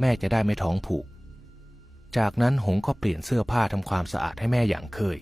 แม่จะได้ไม่ท้องผูก จากนั้นหงก็เปลี่ยนเสื้อผ้าทำความสะอาดให้แม่อย่างเคย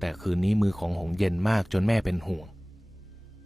แต่คืนนี้มือของหงเย็นมากจนแม่เป็นห่วง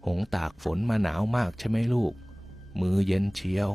หงตากฝนมาหนาวมากใช่ไหมลูก มือเย็นเชียว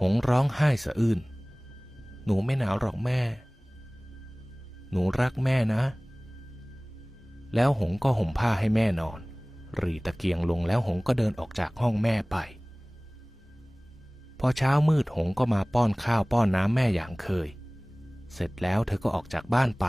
หงร้องไห้สะอื้น หนูไม่หนาวหรอกแม่ หนูรักแม่นะ แล้วหงก็ห่มผ้าให้แม่นอน รีตะเกียงลงแล้วหงก็เดินออกจากห้องแม่ไป อเช้ามืดหงก็มาป้อนข้าวป้อนน้ำแม่อย่างเคย เสร็จแล้วเธอก็ออกจากบ้านไป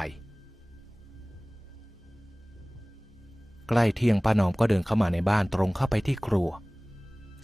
ใกล้เที่ยงป้านอมก็เดินเข้ามาในบ้านตรงเข้าไปที่ครัว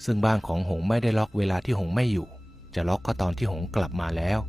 ซึ่งบ้านของหงไม่ได้ล็อกเวลาที่หงไม่อยู่ จะล็อกก็ตอนที่หงกลับมาแล้ว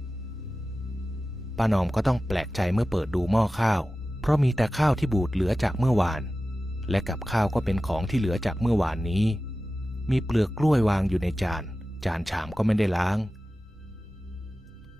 ป้านอมก็ต้องแปลกใจเมื่อเปิดดูหม้อข้าว เพราะมีแต่ข้าวที่บูดเหลือจากเมื่อวาน และกับข้าวก็เป็นของที่เหลือจากเมื่อวานนี้ มีเปลือกกล้วยวางอยู่ในจาน จานชามก็ไม่ได้ล้าง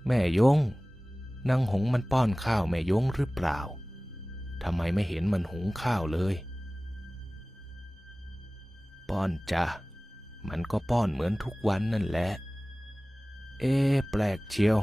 แม่ยงนางหงมันป้อนข้าวแม่ยงหรือเปล่าทำไมไม่เห็นมันหุงข้าวเลย ป้อนจ้ะมันก็ป้อนเหมือนทุกวันนั่นแหละ เอ๊แปลกเชียว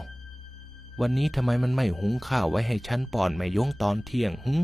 วันนี้ทำไมมันไม่หุงข้าวไว้ให้ฉันป้อนแม่ยงตอนเที่ยงหึ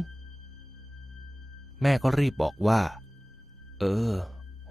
แม่ก็รีบบอกว่า เออ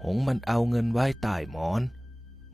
หงมันเอาเงินไว้ใต้หมอน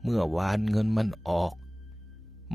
เมื่อวานเงินมันออก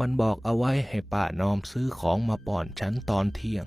มันบอกเอาไว้ให้ป้านอมซื้อของมาป้อนฉันตอนเที่ยง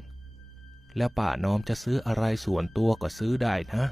แล้วป้านอมจะซื้ออะไรส่วนตัวก็ซื้อได้นะ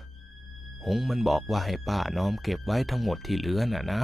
หงมันบอกว่าให้ป้านอมเก็บไว้ทั้งหมดที่เหลือน่ะนะ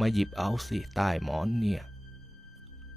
มาหยิบเอาสิใต้หมอนเนี่ย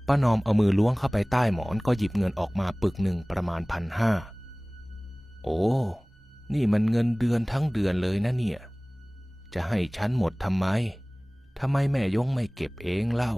ป้านอมเอามือล้วงเข้าไปใต้หมอนก็หยิบเงินออกมาปึกหนึ่งประมาณพันห้า โอ้ นี่มันเงินเดือนทั้งเดือนเลยนะเนี่ย จะให้ฉันหมดทำไม ทำไมแม่ยงไม่เก็บเองเล่า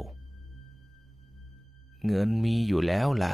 เงินมีอยู่แล้วล่ะ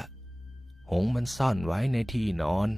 หงมันซ่อนไว้ในที่นอน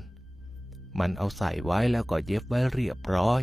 มันเอาใส่ไว้แล้วก็เย็บไว้เรียบร้อย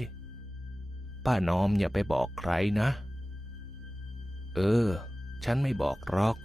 ป้านอมอย่าไปบอกใครนะ เออ ฉันไม่บอกหรอก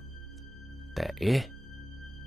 แต่เอ๊ะ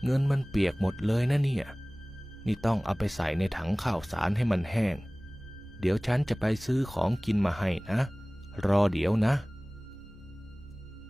เงินมันเปียกหมดเลยนะเนี่ย นี่ต้องเอาไปใส่ในถังข้าวสารให้มันแห้ง เดี๋ยวฉันจะไปซื้อของกินมาให้นะ รอเดี๋ยวนะ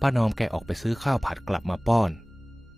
ป้านอมแกออกไปซื้อข้าวผัดกลับมาป้อน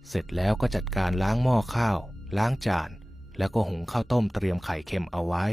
เสร็จแล้วก็จัดการล้างหม้อข้าว ล้างจาน แล้วก็หุงข้าวต้มเตรียมไข่เค็มเอาไว้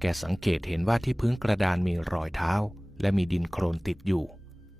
แกสังเกตเห็นว่าที่พื้นกระดานมีรอยเท้า และมีดินโครนติดอยู่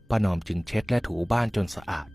ป้านอมจึงเช็ดและถูบ้านจนสะอาด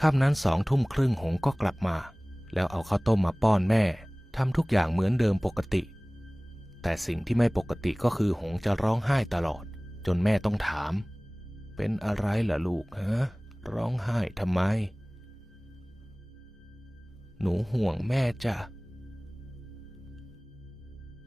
ค่ำนั้นสองทุ่มครึ่งหงก็กลับมา แล้วเอาข้าวต้มมาป้อนแม่ทำทุกอย่างเหมือนเดิมปกติ แต่สิ่งที่ไม่ปกติก็คือหงจะร้องไห้ตลอด จนแม่ต้องถาม เป็นอะไรล่ะลูกฮะร้องไห้ทำไม หนูห่วงแม่จ้ะ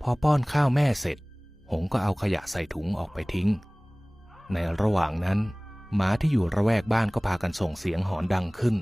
พอป้อนข้าวแม่เสร็จ หงก็เอาขยะใส่ถุงออกไปทิ้ง ในระหว่างนั้น หมาที่อยู่ระแวกบ้านก็พากันส่งเสียงหอนดังขึ้น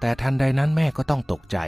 แต่ทันใดนั้นแม่ก็ต้องตกใจ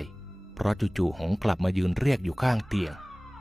เพราะจู่ๆหงกลับมายืนเรียกอยู่ข้างเตียง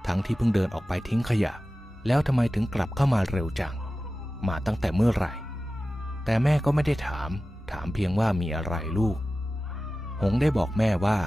ทั้งที่เพิ่งเดินออกไปทิ้งขยะ แล้วทำไมถึงกลับเข้ามาเร็วจัง มาตั้งแต่เมื่อไหร่ แต่แม่ก็ไม่ได้ถาม ถามเพียงว่ามีอะไรลูก หงได้บอกแม่ว่า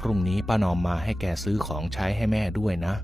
พรุ่งนี้ป้านอมมาให้แกซื้อของใช้ให้แม่ด้วยนะ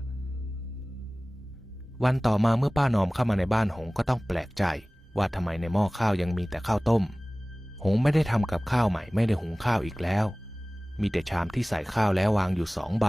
วันต่อมาเมื่อป้านอมเข้ามาในบ้านหงก็ต้องแปลกใจ ว่าทำไมในหม้อข้าวยังมีแต่ข้าวต้ม หงไม่ได้ทำกับข้าวใหม่ไม่ได้หุงข้าวอีกแล้ว มีแต่ชามที่ใส่ข้าวแล้ววางอยู่สองใบ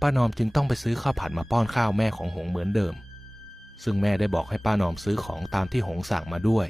ป้านอมจึงต้องไปซื้อข้าวผัดมาป้อนข้าวแม่ของหงเหมือนเดิม ซึ่งแม่ได้บอกให้ป้านอมซื้อของตามที่หงสั่งมาด้วย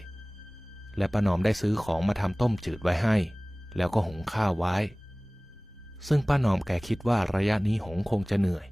และป้านอมได้ซื้อของมาทำต้มจืดไว้ให้ แล้วก็หุงข้าวไว้ ซึ่งป้านอมแกคิดว่าระยะนี้หงคงจะเหนื่อย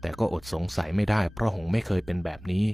แต่ก็อดสงสัยไม่ได้เพราะหงไม่เคยเป็นแบบนี้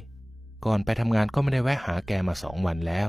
ก่อนไปทำงานก็ไม่ได้แวะหาแกมาสองวันแล้ว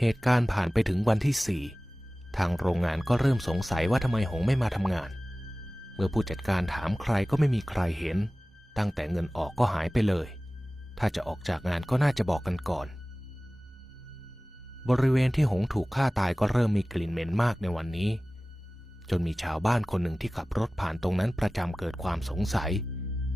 เหตุการณ์ผ่านไปถึงวันที่สี่ทางโรงงานก็เริ่มสงสัยว่าทำไมหงไม่มาทำงาน เมื่อผู้จัดการถามใครก็ไม่มีใครเห็น ตั้งแต่เงินออกก็หายไปเลย ถ้าจะออกจากงานก็น่าจะบอกกันก่อน บริเวณที่หงถูกฆ่าตายก็เริ่มมีกลิ่นเหม็นมากในวันนี้ จนมีชาวบ้านคนหนึ่งที่ขับรถผ่านตรงนั้นประจำเกิดความสงสัย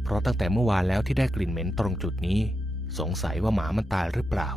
เพราะตั้งแต่เมื่อวานแล้วที่ได้กลิ่นเหม็นตรงจุดนี้ สงสัยว่าหมามันตายหรือเปล่า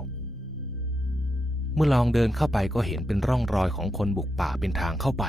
เมื่อลองเดินเข้าไปก็เห็นเป็นร่องรอยของคนบุกป่าเป็นทางเข้าไป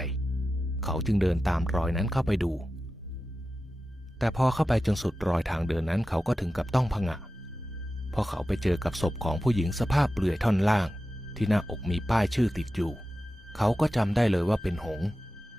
เขาจึงเดินตามรอยนั้นเข้าไปดู แต่พอเข้าไปจนสุดรอยทางเดินนั้นเขาก็ถึงกับต้องผงะเพราะเขาไปเจอกับศพของผู้หญิงสภาพเปลือยท่อนล่าง ที่หน้าอกมีป้ายชื่อติดอยู่ เขาก็จำได้เลยว่าเป็นหง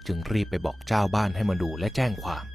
จึงรีบไปบอกเจ้าบ้านให้มาดูและแจ้งความ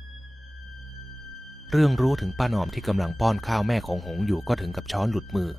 เรื่องรู้ถึงป้านอมที่กำลังป้อนข้าวแม่ของหงอยู่ก็ถึงกับช้อนหลุดมือ